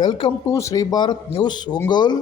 Welcome to Shri Bharat news Ongole.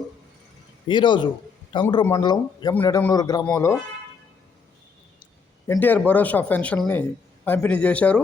ఈరోజు టంగుటూరు మండలం ఎం నిడమనూరు గ్రామంలో ఎన్టీఆర్ భరోసా పెన్షన్ని పంపిణీ చేశారు.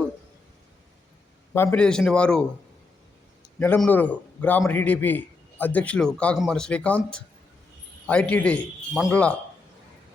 పంపిణీ చేసిన వారు నిడమనూరు గ్రామ టీడీపీ అధ్యక్షులు కాకమని శ్రీకాంత్ ఐటీడీ మండల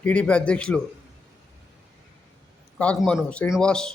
టీడీపీ అధ్యక్షులు కాకమను శ్రీనివాస్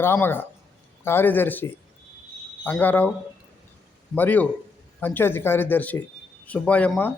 గ్రామ కార్యదర్శి రంగారావు మరియు పంచాయతీ కార్యదర్శి సుబ్బాయమ్మ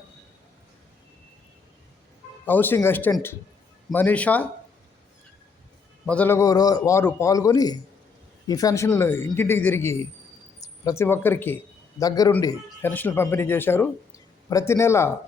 హౌసింగ్ అసిస్టెంట్ మనీషా మొదలగు రో- వారు పాల్గొని ఈ పెన్షన్లు ఇంటింటికి తిరిగి ప్రతి ఒక్కరికి దగ్గరుండి పెన్షన్లు పంపిణీ చేశారు. ప్రతి నెల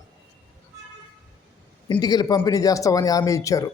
ఇంటికి వెళ్ళి పంపిణీ చేస్తామని హామీ ఇచ్చారు.